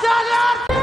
¡Salarte!